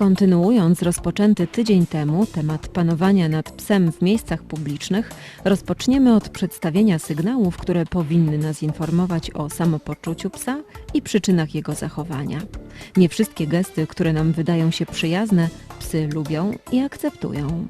Kontynuując rozpoczęty tydzień temu temat panowania nad psem w miejscach publicznych, rozpoczniemy od przedstawienia sygnałów, które powinny nas informować o samopoczuciu psa i przyczynach jego zachowania. Nie wszystkie gesty, które nam wydają się przyjazne, psy lubią i akceptują.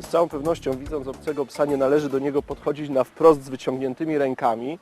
Z całą pewnością widząc obcego psa nie należy do niego podchodzić na wprost z wyciągniętymi rękami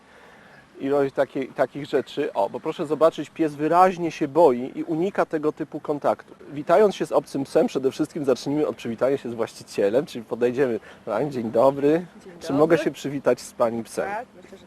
i robić takie, takich rzeczy. O, bo proszę zobaczyć, pies wyraźnie się boi i unika tego typu kontaktu. Witając się z obcym psem, przede wszystkim zacznijmy od przywitania się z właścicielem, czyli podejdziemy, tak, dzień dobry, czy dobry. mogę się przywitać z Pani psem? Tak, myślę, że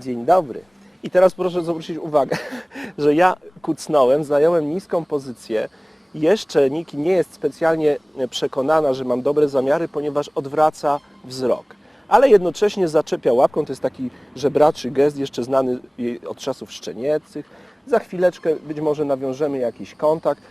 Dzień dobry. I teraz proszę zwrócić uwagę, że ja kucnąłem, zająłem niską pozycję. Jeszcze Niki nie jest specjalnie przekonana, że mam dobre zamiary, ponieważ odwraca wzrok. Ale jednocześnie zaczepia łapką, to jest taki żebraczy gest, jeszcze znany od czasów szczenięcych. Za chwileczkę być może nawiążemy jakiś kontakt.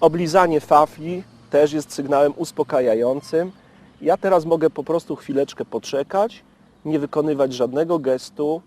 Oblizanie fafli też jest sygnałem uspokajającym. Ja teraz mogę po prostu chwileczkę poczekać, nie wykonywać żadnego gestu,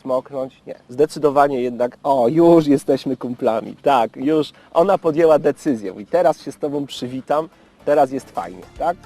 smoknąć? Nie. Zdecydowanie jednak, o, już jesteśmy kumplami. Tak, już ona podjęła decyzję i teraz się z Tobą przywitam, teraz jest fajnie, tak?